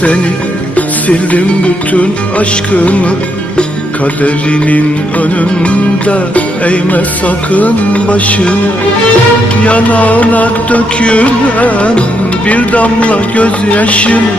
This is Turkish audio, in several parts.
seni Sildim bütün aşkımı Kaderinin önünde Eğme sakın başını. Yanağına dökülen Bir damla gözyaşını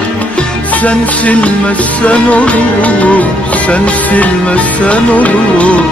Sen silmezsen olur Sen silmezsen olur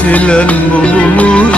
Silen bulunur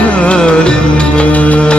elbet.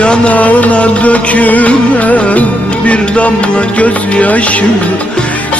Yanağına dökülen bir damla gözyaşı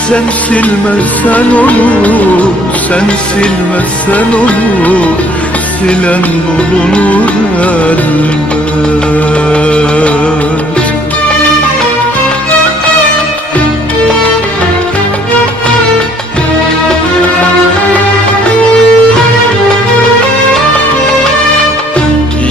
Sen silmezsen olur, sen silmezsen olur Silen bulunur elbet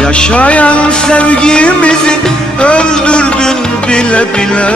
Yaşayan sevgimizi öldürdün bile bile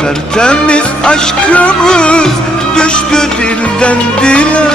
Tertemiz aşkımız düştü dilden dile.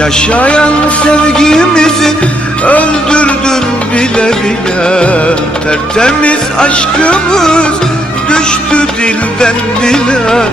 Yaşayan sevgimizi öldürdün bile bile. Tertemiz aşkımız düştü dilden dile.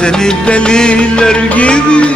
Seni deliler gibi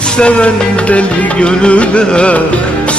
seven deli gönüle.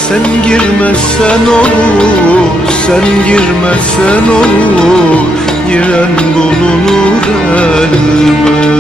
Sen girmezsen olur, sen girmezsen olur Giren bulunur elbet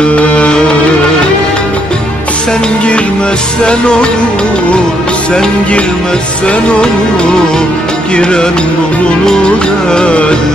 Sen girmezsen olur, sen girmezsen olur. Giren bulunur elbet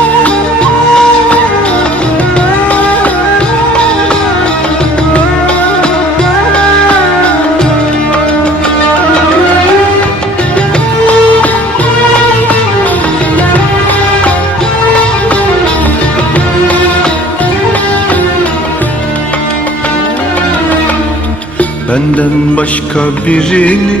Benden başka birini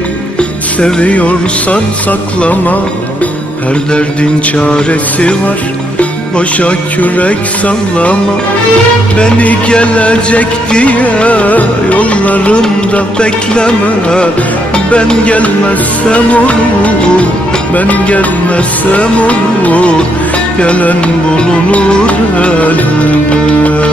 seviyorsan saklama. Her derdin çaresi var Boşa kürek sallama. Beni gelecek diye yollarında bekleme. Ben gelmezsem olur Ben gelmezsem olur. Gelen bulunur elbet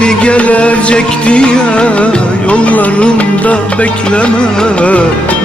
Beni gelecek diye yollarında bekleme.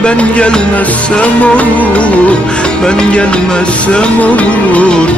Ben gelmezsem olur, ben gelmezsem olur.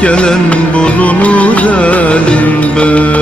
Gelen bulunur elbet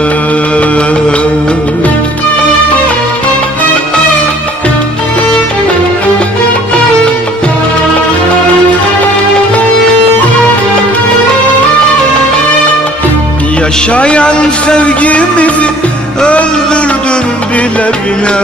Yaşayan sevgimizi öldürdün bile bile.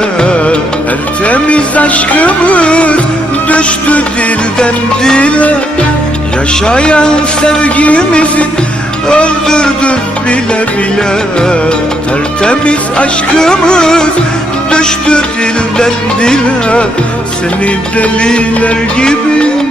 Tertemiz aşkımız düştü dilden dile. Yaşayan sevgimizi öldürdün bile bile. Tertemiz aşkımız düştü dilden dile. Seni deliler gibi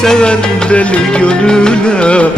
seven deli gönüle.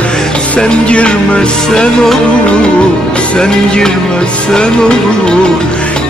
Sen girmezsen olur, sen girmezsen olur.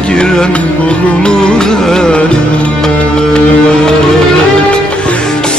Giren bulunur elbet.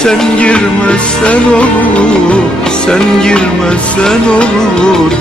Sen girmezsen olur, sen girmezsen olur.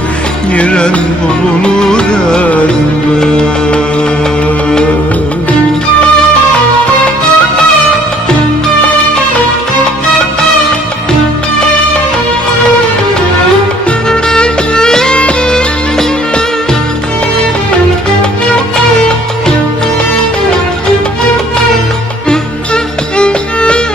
Giren bulunur elbet